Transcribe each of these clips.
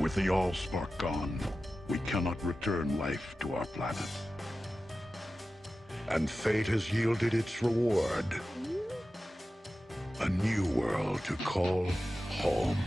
With the Allspark gone, we cannot return life to our planet. And fate has yielded its reward. A new world to call home.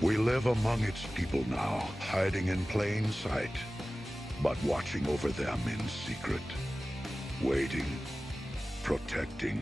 We live among its people now, hiding in plain sight, but watching over them in secret, waiting, protecting.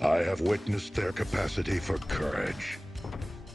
I have witnessed their capacity for courage,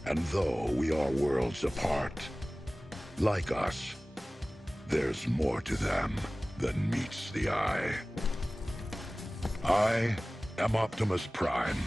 and though we are worlds apart, like us, there's more to them than meets the eye. I am Optimus Prime,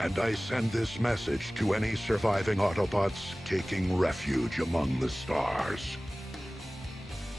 and I send this message to any surviving Autobots taking refuge among the stars.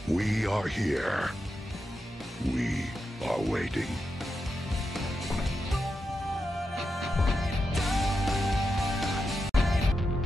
We are here. We are waiting.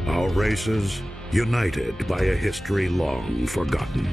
Our races, united by a history long forgotten,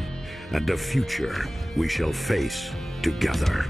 and a future we shall face together.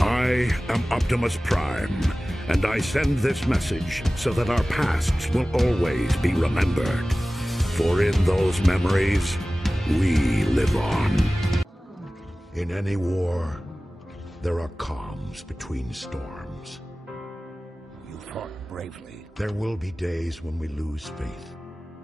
I am Optimus Prime, and I send this message so that our pasts will always be remembered. For in those memories, we live on. In any war, there are calms between storms. You fought bravely. There will be days when we lose faith.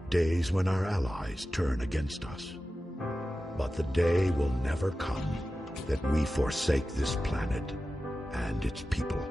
Days when our allies turn against us. But the day will never come that we forsake this planet and its people.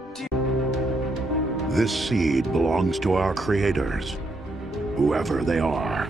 This seed belongs to our creators, whoever they are.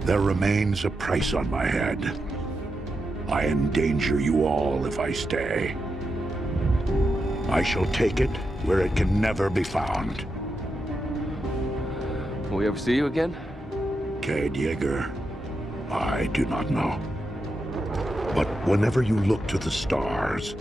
There remains a price on my head. I endanger you all if I stay. I shall take it where it can never be found. Will we ever see you again? Cade Yeager, I do not know. But whenever you look to the stars,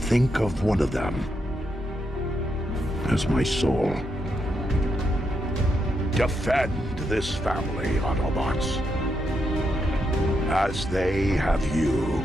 think of one of them as my soul. Defend this family, Autobots. As they have you.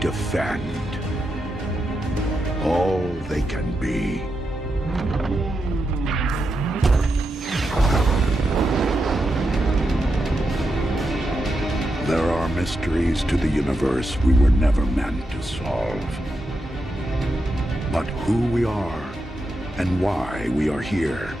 Defend all they can be. There are mysteries to the universe we were never meant to solve. But who we are and why we are here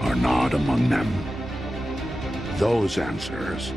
are not among them. Those answers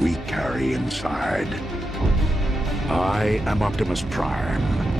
we carry inside. I am Optimus Prime,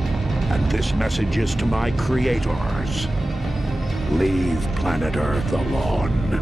and this message is to my creators. Leave planet Earth alone.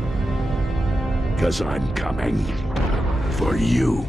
Cause I'm coming for you.